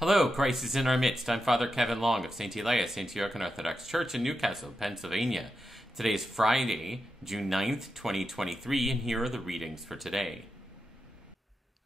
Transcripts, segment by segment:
Hello, Christ is in our midst. I'm Father Kevin Long of St. Elias, St. Joachim Orthodox Church in Newcastle, Pennsylvania. Today is Friday, June 9th, 2023, and here are the readings for today.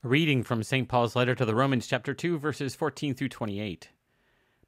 A reading from St. Paul's letter to the Romans, chapter 2, verses 14 through 28.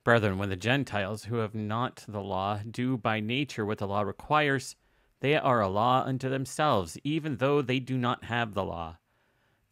Brethren, when the Gentiles who have not the law do by nature what the law requires, they are a law unto themselves, even though they do not have the law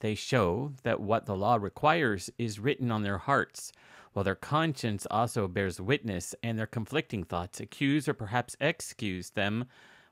they show that what the law requires is written on their hearts, while their conscience also bears witness, and their conflicting thoughts accuse or perhaps excuse them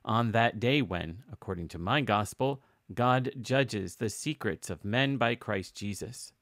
on that day when, according to my gospel, God judges the secrets of men by Christ Jesus.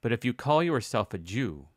But if you call yourself a Jew,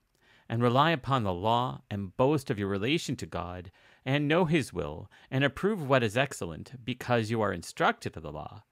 and rely upon the law, and boast of your relation to God, and know his will, and approve what is excellent, because you are instructed of the law,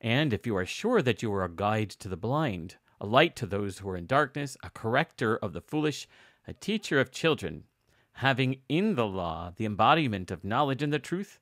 and if you are sure that you are a guide to the blind, a light to those who are in darkness, a corrector of the foolish, a teacher of children, having in the law the embodiment of knowledge and the truth,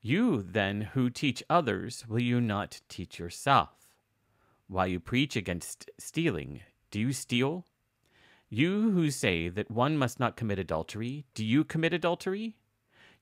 you then who teach others, will you not teach yourself? While you preach against stealing, do you steal? You who say that one must not commit adultery, do you commit adultery?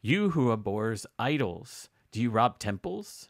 You who abhors idols, do you rob temples?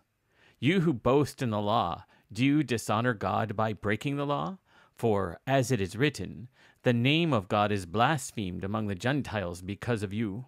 You who boast in the law, do you dishonor God by breaking the law? For, as it is written, the name of God is blasphemed among the Gentiles because of you.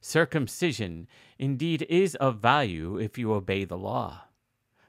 Circumcision indeed is of value if you obey the law.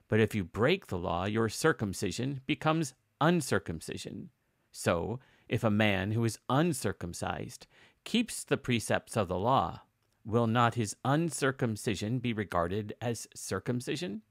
But if you break the law, your circumcision becomes uncircumcision. So, if a man who is uncircumcised keeps the precepts of the law, will not his uncircumcision be regarded as circumcision?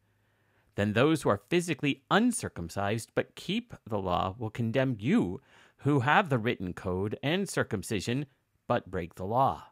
Then those who are physically uncircumcised but keep the law will condemn you who have the written code and circumcision but break the law.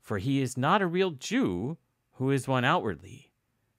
For he is not a real Jew who is one outwardly,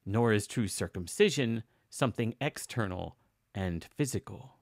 nor is true circumcision something external and physical.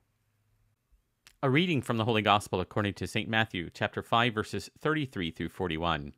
A reading from the Holy Gospel according to St. Matthew, chapter 5, verses 33 through 41.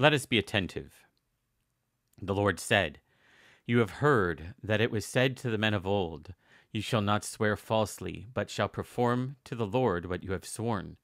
Let us be attentive. The Lord said, You have heard that it was said to the men of old, You shall not swear falsely, but shall perform to the Lord what you have sworn.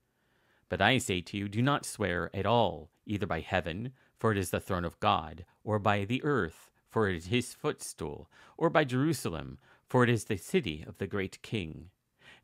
But I say to you, do not swear at all, either by heaven, for it is the throne of God, or by the earth, for it is his footstool, or by Jerusalem, for it is the city of the great king.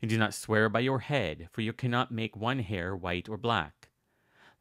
And do not swear by your head, for you cannot make one hair white or black.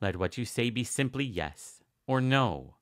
Let what you say be simply yes or no.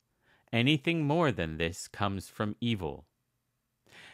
Anything more than this comes from evil.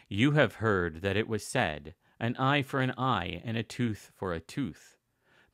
You have heard that it was said, An eye for an eye, and a tooth for a tooth.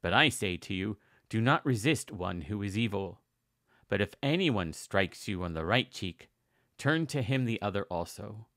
But I say to you, do not resist one who is evil. But if anyone strikes you on the right cheek, turn to him the other also.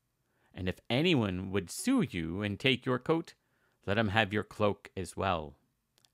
And if anyone would sue you and take your coat, let him have your cloak as well.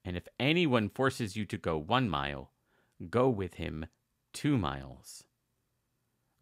And if anyone forces you to go one mile, go with him two miles.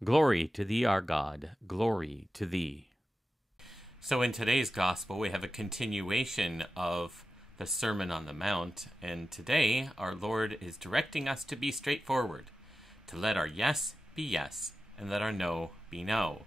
Glory to thee, our God, glory to thee. So, in today's gospel, we have a continuation of the Sermon on the Mount, and today our Lord is directing us to be straightforward, to let our yes be yes, and let our no be no.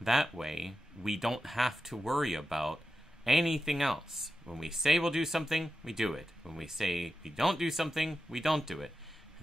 That way, we don't have to worry about anything else. When we say we'll do something, we do it. When we say we don't do something, we don't do it.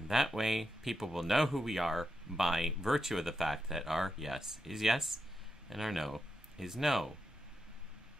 That way, people will know who we are by virtue of the fact that our yes is yes and our no is no.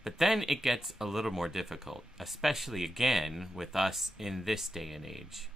But then it gets a little more difficult, especially again with us in this day and age.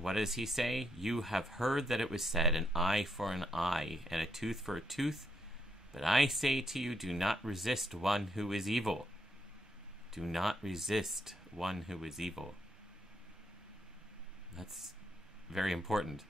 What does he say? You have heard that it was said, an eye for an eye and a tooth for a tooth. But I say to you, do not resist one who is evil. Do not resist one who is evil. That's very important.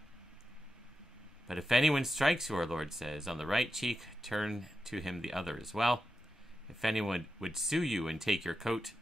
But if anyone strikes you, our Lord says, on the right cheek, turn to him the other as well. If anyone would sue you and take your coat,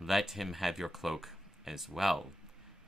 let him have your cloak as well.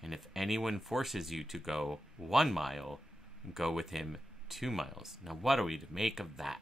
And if anyone forces you to go one mile, go with him two miles. Now, what are we to make of that?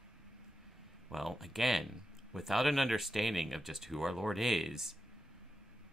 Well, again, without an understanding of just who our Lord is,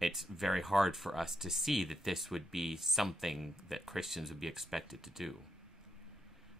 it's very hard for us to see that this would be something that Christians would be expected to do.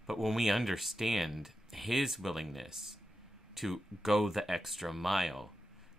But when we understand his willingness to go the extra mile,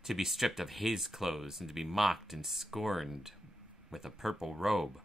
to be stripped of his clothes and to be mocked and scorned with a purple robe,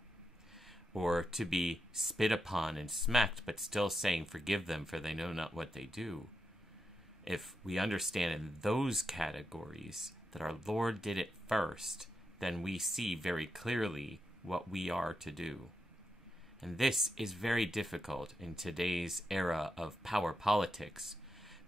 or to be spit upon and smacked, but still saying, Forgive them, for they know not what they do. If we understand in those categories that our Lord did it first, then we see very clearly what we are to do. And this is very difficult in today's era of power politics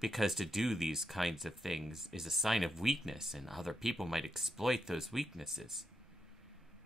because to do these kinds of things is a sign of weakness, and other people might exploit those weaknesses.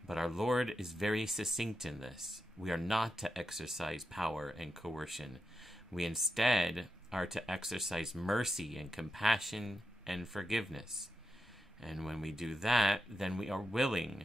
But our Lord is very succinct in this. We are not to exercise power and coercion. We instead are to exercise mercy and compassion and forgiveness. And when we do that, then we are willing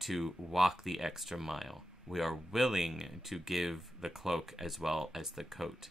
to walk the extra mile. We are willing to give the cloak as well as the coat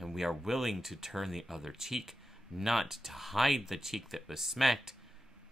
and we are willing to turn the other cheek, not to hide the cheek that was smacked,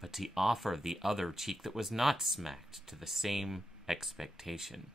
but to offer the other cheek that was not smacked to the same expectation.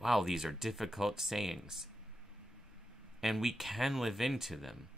Wow, these are difficult sayings. And we can live into them.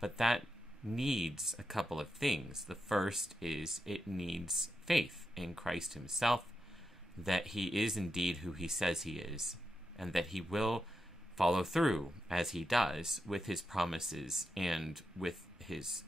But that needs a couple of things. The first is it needs faith in Christ Himself, that He is indeed who He says He is, and that He will follow through as he does with his promises and with his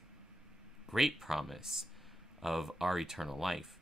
great promise of our eternal life.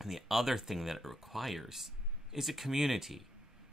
And the other thing that it requires is a community.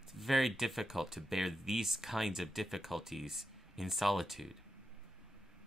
It's very difficult to bear these kinds of difficulties in solitude.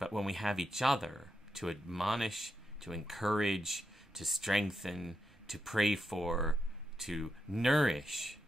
But when we have each other to admonish, to encourage, to strengthen, to pray for, to nourish,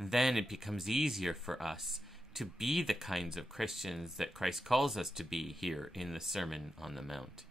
then it becomes easier for us to be the kinds of Christians that Christ calls us to be here in the Sermon on the Mount.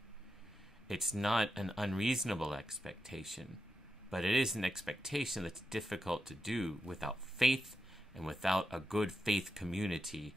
It's not an unreasonable expectation, but it is an expectation that's difficult to do without faith and without a good faith community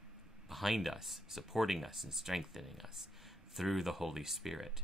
behind us, supporting us and strengthening us through the Holy Spirit.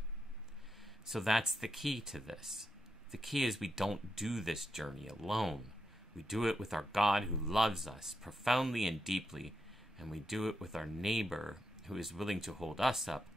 So that's the key to this. The key is we don't do this journey alone. We do it with our God who loves us profoundly and deeply, and we do it with our neighbor who is willing to hold us up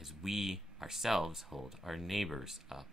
as we ourselves hold our neighbors up.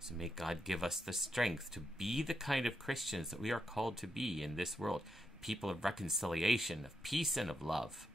So may God give us the strength to be the kind of Christians that we are called to be in this world people of reconciliation, of peace, and of love.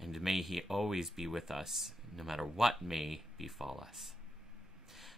And may He always be with us, no matter what may befall us.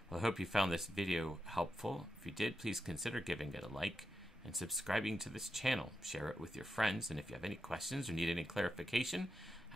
Well, I hope you found this video helpful. If you did, please consider giving it a like and subscribing to this channel. Share it with your friends, and if you have any questions or need any clarification,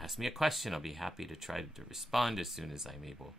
ask me a question. I'll be happy to try to respond as soon as I'm able.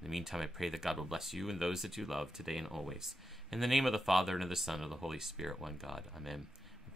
In the meantime, I pray that God will bless you and those that you love today and always. In the name of the Father, and of the Son, and of the Holy Spirit, one God. Amen.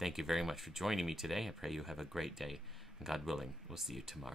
Thank you very much for joining me today. I pray you have a great day, and God willing, we'll see you tomorrow.